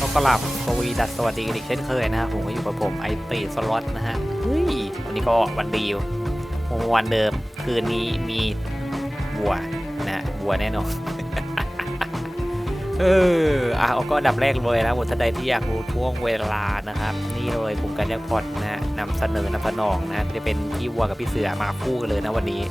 ก็กลับสวีดัสสวัสดีกันอีกเช่นเคยนะครับผมก็อยู่กับผมไอตีสล็อตนะฮะเฮ้ยวันนี้ก็วันดีอยู่วันเดิมคืนนี้มีบัวนะบัวแน่นอนเอออะเอาก็ดับแรกเลยนะผมท่านใดที่อยากรู้ช่วงเวลานะครับ นี่เลยผมกันแจ็คพอตนะฮะนำเสนอนำสนองนะจะเป็นพี่วัวกับพี่เสือมาคู่กันเลยนะวันนี้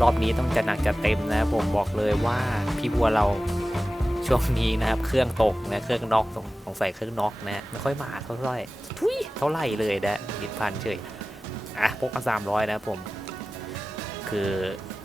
รอบนี้ต้องจะหนักจะเต็มนะผมบอกเลยว่าพี่วัวเรา ช่วงนี้นะครับ เครื่องตกนะ เครื่องน็อกสงสงสัยเครื่องน็อกนะ ไม่ค่อยมาเท่าไหร่ทุยเท่าไหร่เลยนะดิดพันเฉย อะพกมาสามร้อยนะผม คือ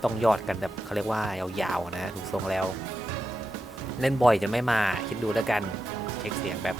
ต้องยอดกันแบบเขาเรียกว่ายาวๆนะ ถูกทรงแล้ว เล่นบ่อยจะไม่มา คิดดูแล้วกันเช็คเสียงแบบ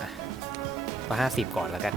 อะมาห้าสิบก่อนแล้วกัน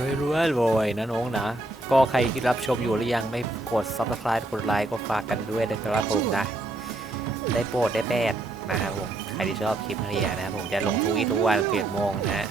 เฮ้ยรวยนะน้องนะ ก็ใครที่รับชมอยู่หรือยังไม่กด subscribe กดไลค์ก็ฝากกันด้วยนะครับผมนะ ได้โปรดได้แปดนะครับผมใครที่ชอบคลิปเรียนะผมจะลงทุกทุกวันเปลี่ยนโมงนะฮะ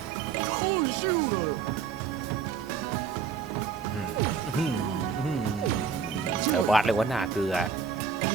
แต่วัดเลยว่าหนาเกลือ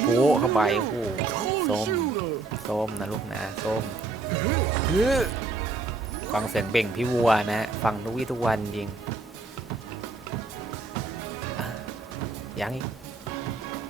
โอ้เข้าไปโอ้ส้มส้มนะลูกนะส้ม ฟังเสียงเบ่งพี่วัวนะฟังทุกวี่ทุกวันจริงยังอีก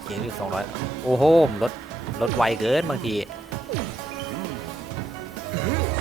เขียนอยู่สองร้อยโอ้โหรถรถไวเกินบางที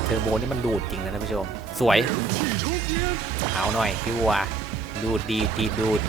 เทอร์โบนี่มันดูดจริงนะท่านผู้ชม สวยเอาหน่อยพี่วัวดูดดีดีดูด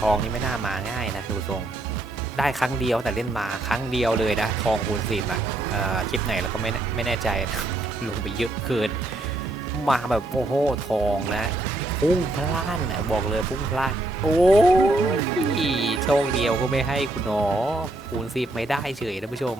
ทองนี่ไม่น่ามาง่ายนะดูทรงได้ครั้งเดียวแต่เล่นมาครั้งเดียวเลยนะทองคูณสิบอะเออคลิปไหนเราก็ไม่ไม่แน่ใจ ลงไปเยอะเกิน มาแบบโอ้โหทองนะพุ่งพล่านนะบอกเลยพุ่งพล่านโอ้ยโชคเดียวก็ไม่ให้คุณหนอคูณสิบไม่ได้เฉยท่านผู้ชม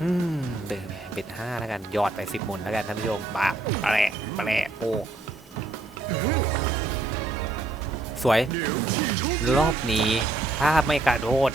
อืมเดินเบ็ดห้าแล้วกันยอดไปสิบหมุนแล้วกันท่านผู้ชมปะแปะแปะโอ้สวย รอบนี้ถ้าไม่กระโดด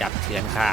จับเฉือนขา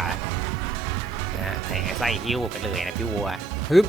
นะแทงไส้หิ้วไปเลยนะพี่วัวฮึบ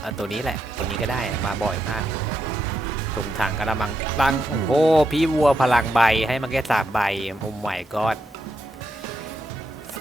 เอาตัวนี้แหละ ตัวนี้ก็ได้มาบ่อยมากถุงถังกระมังตังโอ้โหพี่วัวพลังใบให้มันแค่สามใบมุมใหม่ก็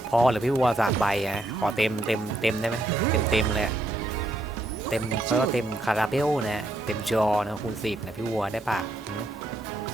พอหรือพี่วัวสามใบอะขอเต็มเต็มเต็มได้ไหมเต็มเต็มเลยอะเต็มก็เต็มคาราเบลนะเต็มจอนะคูณสิบนะพี่วัวได้ปะหืม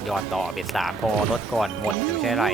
ยอดต่อเบ็ดสามพอลดก่อนหมดไม่ใช่ไร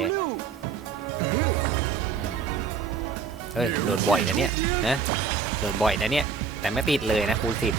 เฮ้ยโดนบ่อยนะเนี่ยนะโดนบ่อยนะเนี่ย แต่ไม่ติดเลยนะคูณสิบ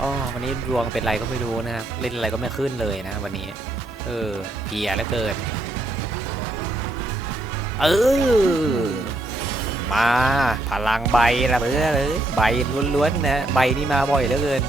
อ๋อวันนี้ดวงเป็นไรก็ไม่รู้นะครับเล่นอะไรก็ไม่ขึ้นเลยนะวันนี้ เออเกียร์แล้วเกินเออมาพลังใบละเพื่อเลยใบล้วนๆนะใบนี่มาบ่อยเหลือเกิน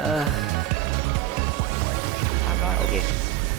เออสามร้อยโอเค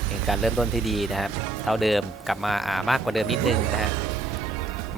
เป็นการเริ่มต้นที่ดีนะครับ เท่าเดิมกลับมาอ่ามากกว่าเดิมนิดนึงนะฮะ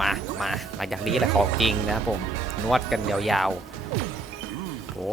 มามาหลังจากนี้แหละของจริงนะครับผมนวดกันยาวๆโอ้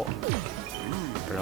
โปร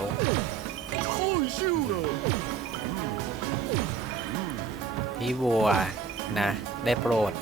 พี่บัวนะ ได้โปรด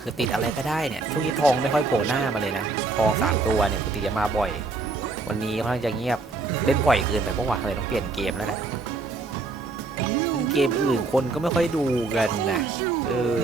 คือติดอะไรก็ได้เนี่ยช่วงนี้ทองไม่ค่อยโผล่หน้ามาเลยนะ ทองสามตัวเนี่ยปกติจะมาบ่อย วันนี้ค่อนข้างจะเงียบเล่นบ่อยเกินไปเพราะว่าเลยต้องเปลี่ยนเกมแล้วนะเกมอื่นคนก็ไม่ค่อยดูกันนะเออ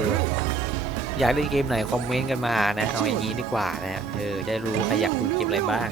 อยากเล่นเกมไหนคอมเมนต์กันมานะ เอาอย่างนี้ดีกว่านะเออจะรู้ใครอยากดูเกมอะไรบ้าง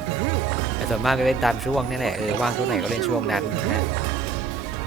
แต่ส่วนมากก็เล่นตามช่วงนี่แหละเออว่างช่วงไหนก็เล่นช่วงนั้นนะ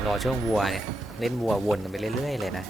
รอช่วงวัวเนี่ยเล่นวัววนกันไปเรื่อยๆเลยนะ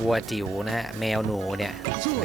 วัวจิ๋วนะฮะแมวหนูเนี่ย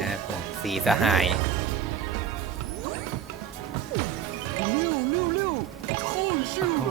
นะครับสีสหาย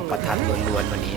ประทัดล้วนๆวันนี้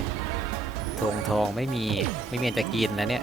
ทงทองไม่มีไม่มีจะกินนะเนี่ย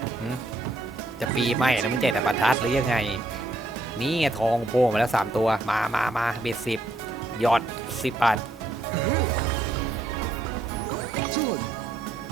จะปีใหม่แล้วมันแจแต่ประทัดหรือยังไง นี่ไงทองโผล่มาแล้วสามตัว มามามาเบ็ดสิบยอดสิบบาท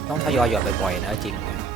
ต้องทยอยหยอดบ่อยๆนะจริง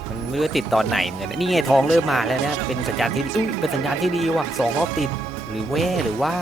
มันไม่รู้ติดตอนไหนเหมือนกันนี่ไงทองเริ่มมาแล้วนะเป็นสัญญาณที่ดีอุ๊ยเป็นสัญญาณที่ดีว่ะสองรอบติดหรือแว่หรือว่า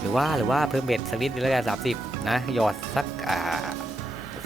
หรือว่าหรือว่าเพิ่มเบ็ดสักนิดนึงแล้วกันสามสิบนะหยอดสักอ่า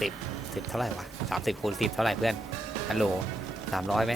สิบสิบเท่าไหร่วะสามสิบคูณสิบเท่าไหร่เพื่อนฮัลโหล สามร้อยไหม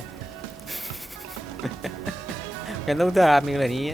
กันต้องทำมีอะไรนี้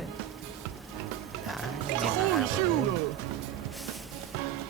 อ่าไม่มา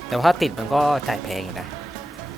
แต่ว่าถ้าติดมันก็จ่ายแพงอยู่นะ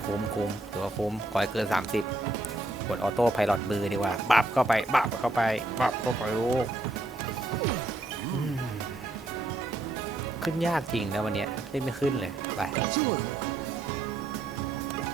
คุ้มคุ้มถือว่าคุ้มก่อยเกิน 30 กดออโต้ไพลอตมือดีกว่า บับเข้าไป บับเข้าไป บับเข้าไปโอ้อืมขึ้นยากจริงนะวันเนี้ยเล่นไม่ขึ้นเลย ไป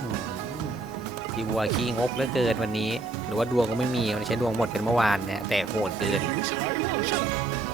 อืมพี่วัวขี้งกเหลือเกินวันนี้ หรือว่าดวงก็ไม่มีมันใช้ดวงหมดเป็นเมื่อวานเนี่ยแต่โหดเกิน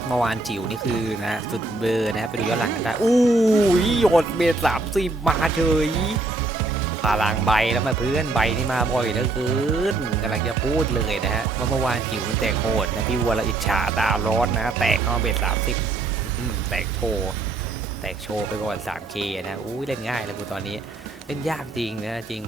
เมื่อวานจิ๋วนี่คือนะสุดเบอร์นะไปดูย้อนหลังกันได้อู้ยโยดเบสสามสิบมาเฉยพลังใบแล้วมาเพื่อนใบนี่มาบ่อยเหลือเกินกำลังจะพูดเลยนะฮะว่าเมื่อวานจิ๋วมันแตกโหดนะพี่วัวเราอิจฉาตาร้อนนะแตกเข้าเบสสามสิบแตกโชว์แตกโชว์ไปก่อน 3K นะอู้ยเล่นง่ายเลยกูตอนนี้ เล่นยากจริงนะจริง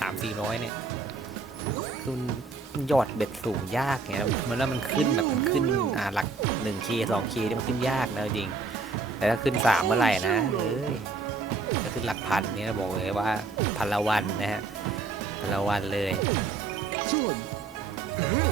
สามสี่ร้อยเนี่ย คือมันยอดเบ็ดสูงยากไงเหมันแล้วมันขึ้นแบบมันขึ้นอ่าหลัก 1K 2K นี่มันขึ้นยากนะจริง แต่ถ้าขึ้น3เมื่อไหร่นะเอ้ยถ้าขึ้นหลักพันนี่นะบอกเลยว่าพันละวันนะฮะพันละวันเลย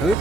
ฮึบ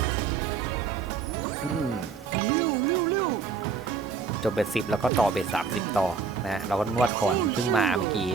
จบเบ็ดสิบแล้วก็ต่อเบ็ดสามสิบต่อนะเราก็นวดก่อนเพิ่งมาเมื่อกี้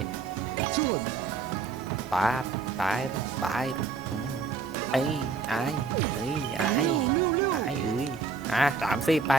ป๊าตายตาย ไอ้ยไอ้ายเอ้ยไอ้ายไอ้เอ้ยอะสามสิบไป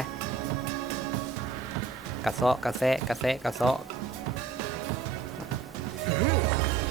กระเซาะกระแซะกระแซะกระเซาะ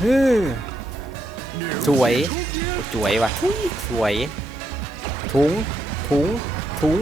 ฮึ่มสวยสวยว่ะสวย ถุงถุงถุง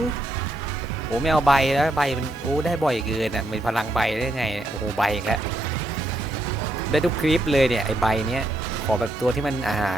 โอ้ไม่เอาใบแล้วใบมันโอ้ได้บ่อยเกินอะมีพลังใบได้ไงโอ้โหใบอีกแล้วได้ทุกคลิปเลยเนี่ยไอใบเนี้ยขอแบบตัวที่มันอ่าอ่า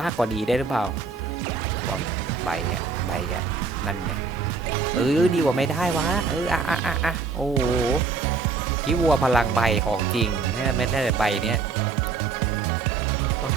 มากกว่าดีได้หรือเปล่าบอกใบเนี่ยใบเนี่ยนั่นเนี่ยเออดีกว่าไม่ได้วะเอออะอะอะอะโอ้โหพี่วัวพลังใบของจริงเนี่ยไม่ได้แต่ใบเนี้ยอ้อ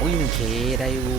อุ้ยหนึ่งเคได้อยู่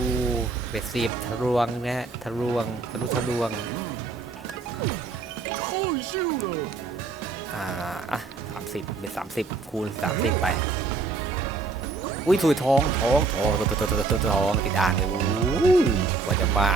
เป็ดสิบทะลวงนะฮะทะลวงทะลุทะลวงอ่าอะสามสิบเป็นสามสิบคูณสามสิบไป อุ้ยถุยท้องท้องท้องท้องท้องติดอ่างเลยอู้กว่าจะมา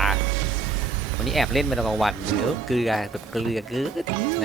วันนี้แอบเล่นเป็นกลางวันเออเกลือแบบเกลือเกลือ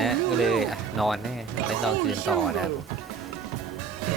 นะก็เลยนอนแน่ไปนอนคืนต่อนะ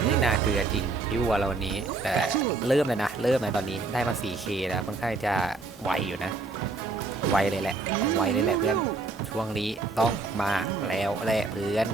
นี่นาเกลือจริงยั่วเราวันนี้ แต่เริ่มเลยนะ เริ่มเลยตอนนี้ได้มา 4K แล้วค่อนข้างจะไวอยู่นะ ไวเลยแหละ ไวเลยแหละเพื่อนช่วงนี้ต้องมาแล้วแหละเพื่อน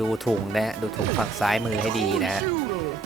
ดูถุงนะ ดูถุงฝั่งซ้ายมือให้ดีนะ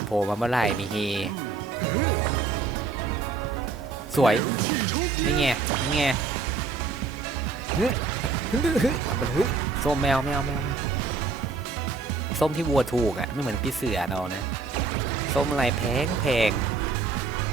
โผล่มาเมื่อไหร่มีเฮสวย นี่ไง นี่ไงส้มแมวแมวแมวส้มที่วัวถูกอะ ไม่เหมือนพี่เสือเนานะ ส้มอะไรแพงแพง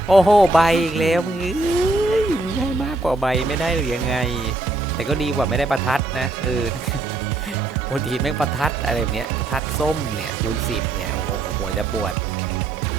โอ้โห ใบอีกแล้วมึงเอ้ยไม่ได้มากกว่าใบไม่ได้หรือยังไง แต่ก็ดีกว่าไม่ได้ประทัดนะเออบางทีแม่งประทัดอะไรแบบเนี้ยทัดส้มเนี่ยยูนสิบเนี่ยโอ้โหหัวจะปวด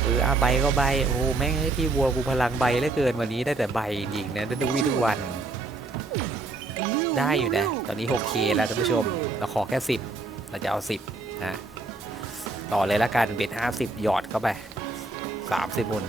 อออาใบก็ใบโอ้โหแม่งพี่วัวกูพลังใบเหลือเกินวันนี้ได้แต่ใบจริงนะได้ดูวิทุกวัน ได้อยู่นะ ตอนนี้ 6K แล้วท่านผู้ชม เราขอแค่ 10 เราจะเอา 10 นะ ต่อเลยละกันเบ็ด50 หยอดเข้าไป 30มุน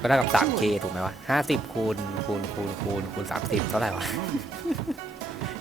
ก็ได้กับ 3K ถูกไหมวะ 50 คูณคูณคูณคูณคูณ 30 เท่าไหร่วะ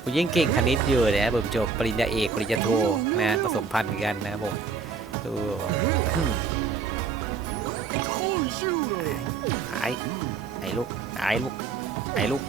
กูยิ่งเก่งคณิตอยู่นะผมจบปริญญาเอกปริญญาโทนะผสมพันธ์กันนะผมดู ไอ้ไอ้ลูกไอ้ลูกไอ้ลูก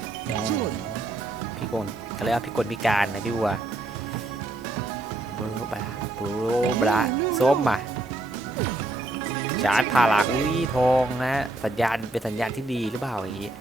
พี่กลเขาเรียว่าพี่กลพิการนะพี่วัวบลูบลาบลูบลาส้มมาชาร์จพาลักอุ้ยทองนะสัญญาณเป็นสัญญาณที่ดีหรือเปล่าอย่างนี้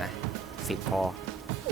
นะสิบพอ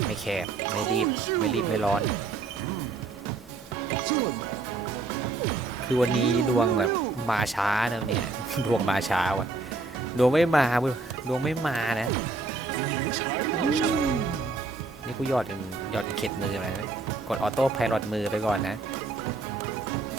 ไม่แคบไม่รีบ ไม่รีบ ไม่ร้อน คือวันนี้ดวงแบบมาช้านะเนี่ยดวงมาช้าว่ะดวงไม่มาเว้ยดวงไม่มานะนี่กูหยอดหยอดเข็ดมือไปนะกดออโต้ไพลอตมือไปก่อนนะ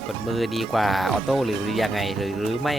กดมือดีกว่าออโต้หรือยังไงหรือหรือไม่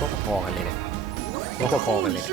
ก็พอกันเลยเนี่ยก็พอกันเลย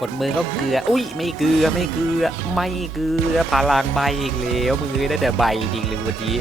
กดมือก็เกลือ อุ้ยไม่เกลือไม่เกลือไม่เกลือพลังใบอีกแล้วมือได้แต่ใบจริงเลยวันนี้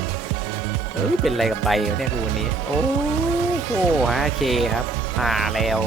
เอ้ยเป็นอะไรกับใบเนี่ยกูวันนี้ โอ้โห 5K คครับมาแล้ว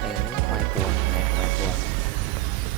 เออวายปวดนะวายปวด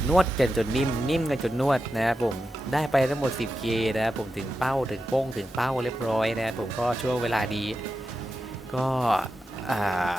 นวดกันจนนิ่มนิ่มกันจนนวดนะครับผมได้ไปทั้งหมด 10K นะครับผมถึงเป้าถึงโป้งถึงเป้าเรียบร้อยนะครับผมก็ช่วงเวลาดีก็อ่า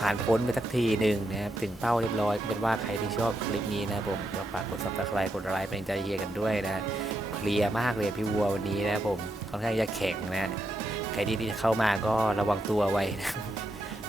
ผ่านพ้นไปสักทีหนึ่งนะครับถึงเป้าเรียบร้อยเป็นว่าใครที่ชอบคลิปนี้นะผมก็ฝากกด subscribe กดไลค์เป็นใจเฮียกันด้วยนะเคลียร์มากเลยพี่วัววันนี้นะผมค่อนข้างจะแข็งนะใครที่ที่เข้ามาก็ระวังตัวไว้นะ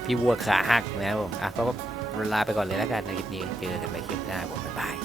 พี่วัวขาหักนะครับผมอะก็ลาไปก่อนเลยแล้วกันในคลิปนี้เจอกันใหม่คลิปหน้าผมบ๊ายบาย